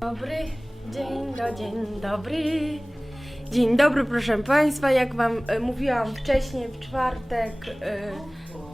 Dobry dzień, do dzień dobry. Dzień dobry, proszę Państwa. Jak Wam e, mówiłam wcześniej, w czwartek, e,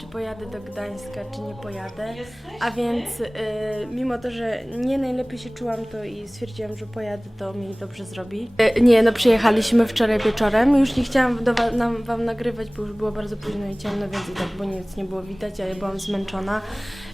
czy pojadę do Gdańska, czy nie pojadę. A więc, e, mimo to, że nie najlepiej się czułam, to i stwierdziłam, że pojadę, to mi dobrze zrobi. Nie, no przyjechaliśmy wczoraj wieczorem. Już nie chciałam do nam, Wam nagrywać, bo już było bardzo późno i ciemno, więc i tak bo nic nie było widać, a ja byłam zmęczona.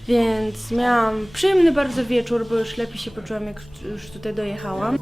Więc miałam przyjemny bardzo wieczór, bo już lepiej się poczułam, jak już tutaj dojechałam.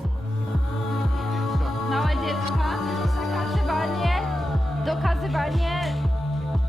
Dokazywanie,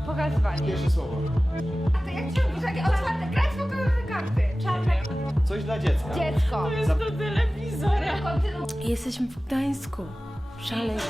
pokazywanie. Pierwsze słowo. A to jak się mówi, takie otwarte, grać w kolorowe karty. Czarne Coś dla dziecka. dziecko. Jesteśmy w Gdańsku. Szaleć.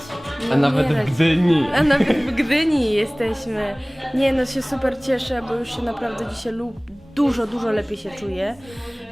A nawet w Gdyni. A nawet w Gdyni jesteśmy. Nie no, się super cieszę, bo już się naprawdę dzisiaj lu- dużo, dużo lepiej się czuję.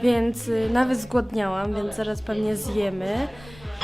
Więc y, nawet zgłodniałam, więc zaraz pewnie zjemy.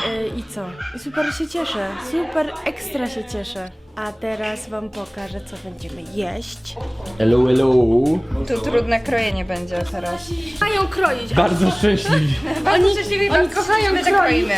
Y, I co? I super się cieszę. Super ekstra się cieszę. A teraz wam pokażę, co będziemy jeść. Hello, hello. Tu trudne krojenie będzie teraz. Mają kroić. Bardzo szczęśliwi. Bardzo szczęśliwi, oni bardzo kochają szczęśliwie kroić. kroimy.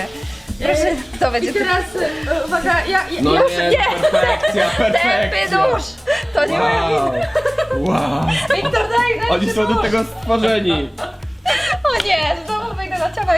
Proszę, to będzie I teraz, y, uwaga, ja, ja, No ja nie, perfekcja, Tępy perfekcja. nóż! To nie Wow. Wow. Wiktor, daj, daj Oni są do tego stworzeni. O nie, znowu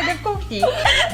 wejdę na ciało, idę w kuchni.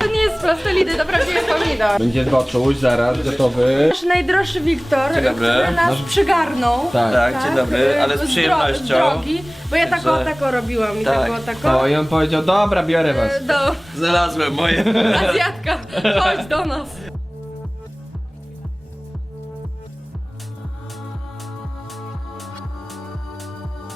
To nie jest plasteliny, to prawdziwy pomidor. Będzie boczuś, zaraz, gotowy. Nasz najdroższy Wiktor, Dzień dobry. który nas przygarnął. Tak. Tak, dzień dobry, ale z dro- przyjemnością. Z drogi, bo ja tako, Także- tako robiłam i tak Tak. było tako. O, i on powiedział, dobra, biorę was. Do Znalazłem moje. Azjatka, chodź do nas.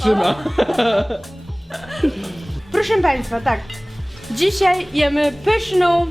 Trzyma. Proszę Państwa, tak. Dzisiaj jemy pyszną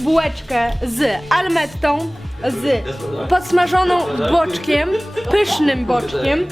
bułeczkę z almettą, z podsmażoną boczkiem, pysznym boczkiem,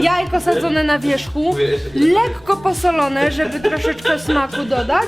jajko sadzone na wierzchu, lekko posolone, żeby troszeczkę smaku dodać,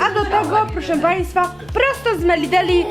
a do tego, proszę Państwa, prosto z Melideli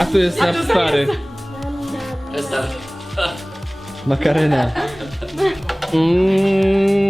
A tu jest nasz stary. Makarena. Mmm.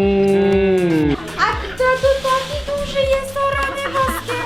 A kto tu taki duży jest, o rany boskie?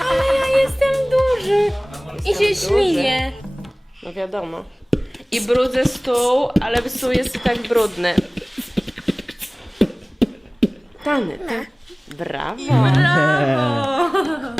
Ale ja jestem duży. I się śmieję. No wiadomo. I brudzę stół, ale stół jest i tak brudny. Tany, ty. Brawo. No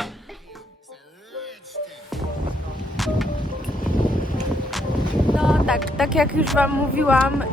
tak, jak już Wam mówiłam,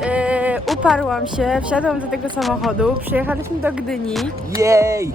yy, uparłam się, wsiadłam do tego samochodu, przyjechaliśmy do Gdyni. Jej! Yy,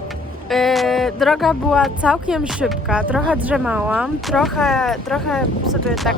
droga była całkiem szybka, trochę drzemałam, trochę, trochę sobie tak...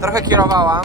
Trochę kierowałam.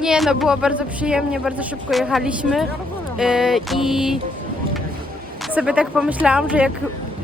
Nie no, było bardzo przyjemnie, bardzo szybko jechaliśmy yy, i sobie tak pomyślałam, że jak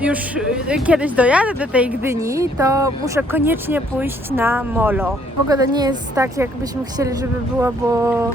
już y, kiedyś dojadę do tej Gdyni, to muszę koniecznie pójść na molo. Pogoda nie jest tak, jakbyśmy chcieli, żeby było, bo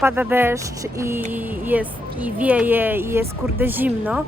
pada deszcz i jest i wieje i jest kurde zimno,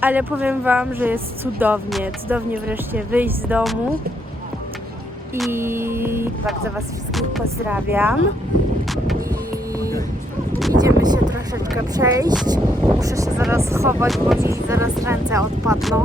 ale powiem Wam, że jest cudownie, cudownie wreszcie wyjść z domu i bardzo Was wszystkich pozdrawiam i idziemy się troszeczkę przejść. Muszę się zaraz chować, bo mi zaraz ręce odpadną.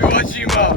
Była zima.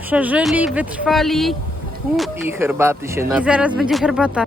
Przeżyli, wytrwali I herbaty się i napili. zaraz będzie herbata.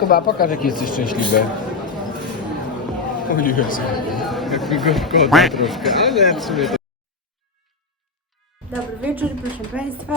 Kuba, pokaż jaki jesteś szczęśliwy. O Jezu, jak mi troszkę, ale w sumie to... Dobry wieczór, proszę Państwa.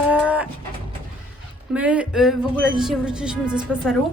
My y, w ogóle dzisiaj wróciliśmy ze spaceru,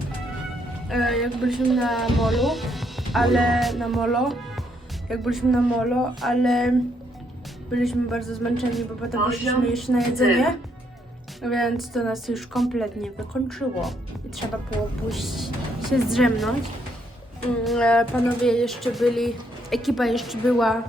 y, jak byliśmy na molu, ale na molo, jak byliśmy na molo, ale byliśmy bardzo zmęczeni, bo potem poszliśmy jeszcze na jedzenie. Więc to nas już kompletnie wykończyło i trzeba było pójść się zdrzemnąć. Mm, e, Panowie jeszcze byli, ekipa jeszcze była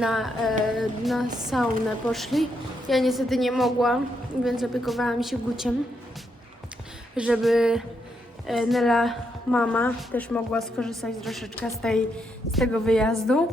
na, e, na saunę, poszli. Ja niestety nie mogłam, więc opiekowałam się Guciem, żeby e, Nela mama też mogła skorzystać troszeczkę z, tej, z tego wyjazdu.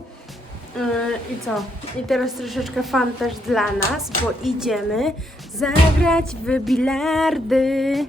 Yy, I co? I teraz troszeczkę fan też dla nas, bo idziemy zagrać w bilardy.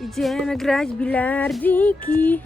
Idziemy grać bilardiki.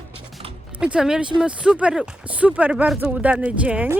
I co? Mieliśmy super, super bardzo udany dzień.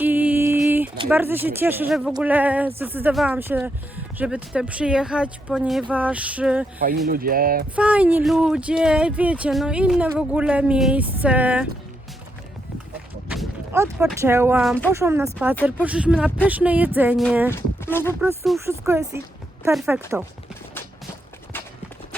I bardzo się cieszę, że w ogóle zdecydowałam się, żeby tutaj przyjechać, ponieważ y, Fajni ludzie. fajni ludzie, wiecie, no inne w ogóle miejsce. Odpoczęłam, poszłam na spacer, poszliśmy na pyszne jedzenie. No po prostu wszystko jest i perfekto.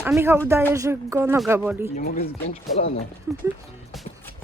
A Michał udaje, że go noga boli. Nie mogę zgiąć kolana.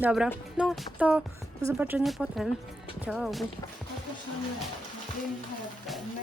Dobra, no to do zobaczenia potem. Ciao.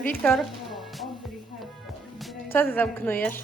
Wiktor, co ty tam knujesz?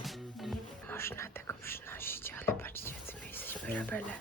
Można tego przynosić, ale patrzcie, jacy my jesteśmy rebele.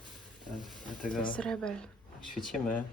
To Dlatego jest rebel. świecimy,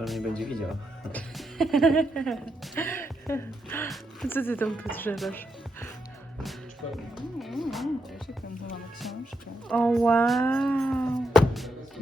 pewnie nie będzie widział. Co ty tam potrzebasz? Mamy książkę. O wow!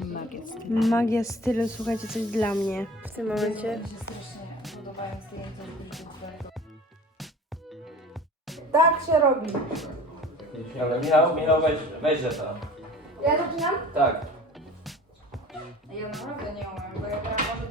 Magia stylu. Magia stylu, słuchajcie, coś dla mnie. W tym momencie. Podobają zdjęcia z Tak się robi. Ale Michał, Michał, weź, weź że to. Ja zaczynam? Tak. Ja naprawdę nie umiem,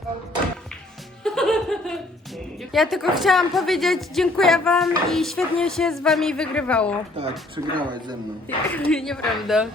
ja tylko chciałam powiedzieć dziękuję wam i świetnie się z wami wygrywało. Tak, przegrałaś ze mną. Nieprawda.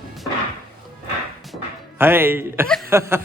Hej!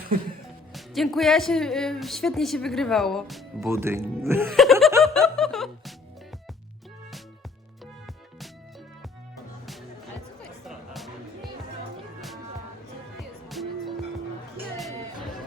Dziękuję, się, y, świetnie się wygrywało. Budyń.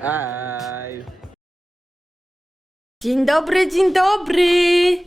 Ej! Dzień dobry, dzień dobry!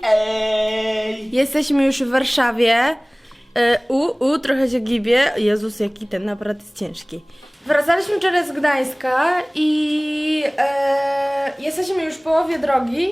Ej! Jesteśmy już w Warszawie. E, U, u, trochę się gibie. Jezus, jaki ten aparat jest ciężki. Wracaliśmy wczoraj z Gdańska i e, jesteśmy już w połowie drogi.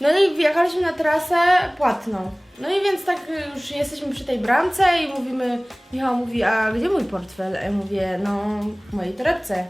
No i wjechaliśmy na trasę płatną. No i więc tak już jesteśmy przy tej bramce i mówimy, Michał mówi, a gdzie mój portfel? A ja mówię, no w mojej torebce.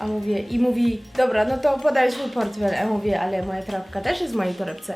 A mówię, i mówi, dobra, no to podaj swój portfel. A mówię, ale moja torebka też jest w mojej torebce.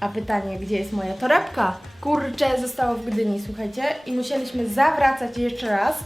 A pytanie, gdzie jest moja torebka? Kurczę, zostało w Gdyni, słuchajcie. I musieliśmy zawracać jeszcze raz.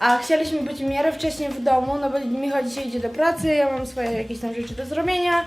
A chcieliśmy być w miarę wcześniej w domu, no bo Michał dzisiaj idzie do pracy, ja mam swoje jakieś tam rzeczy do zrobienia.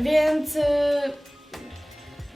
Więc yy,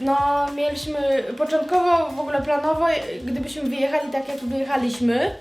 no mieliśmy początkowo w ogóle planowo, gdybyśmy wyjechali tak jak wyjechaliśmy,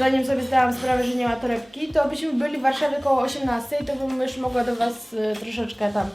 zanim sobie zdałam sprawę, że nie ma torebki, to byśmy byli w Warszawie koło 18, to bym już mogła do Was y, troszeczkę tam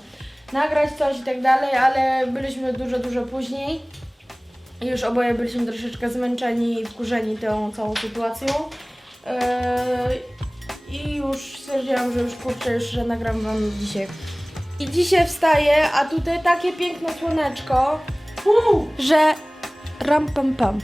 nagrać coś i tak dalej, ale byliśmy dużo, dużo później. I już oboje byliśmy troszeczkę zmęczeni i wkurzeni tą całą sytuacją. Yy, I już stwierdziłam, że już kurczę, już że nagram Wam dzisiaj. I dzisiaj wstaję, a tutaj takie piękne słoneczko, że ram pam pam.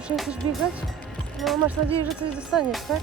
Muszę chcesz biegać? No masz nadzieję, że coś dostaniesz, tak?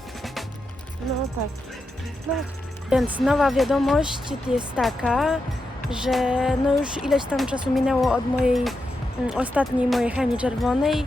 No tak. No. Więc nowa wiadomość jest taka, że no już ileś tam czasu minęło od mojej mm, ostatniej mojej chemii czerwonej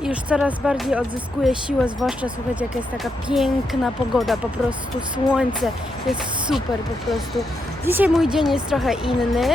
i już coraz bardziej odzyskuję siłę, zwłaszcza słuchajcie, jak jest taka piękna pogoda, po prostu słońce, jest super po prostu. Dzisiaj mój dzień jest trochę inny,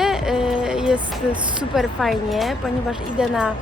y, jest super fajnie, ponieważ idę na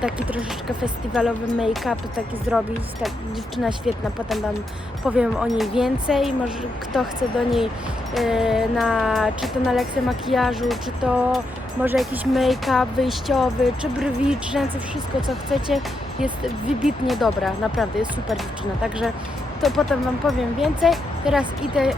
taki troszeczkę festiwalowy make-up taki zrobić. Tak, dziewczyna świetna, potem Wam powiem o niej więcej. Może kto chce do niej e, na, czy to na lekcję makijażu, czy to może jakiś make-up wyjściowy, czy brwi, czy rzęsy, wszystko co chcecie. Jest wybitnie dobra, naprawdę jest super dziewczyna, także to potem Wam powiem więcej. Teraz idę,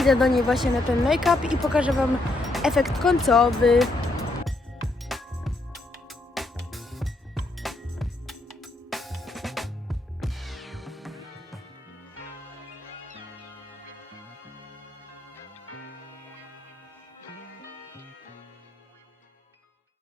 idę do niej właśnie na ten make-up i pokażę Wam efekt końcowy.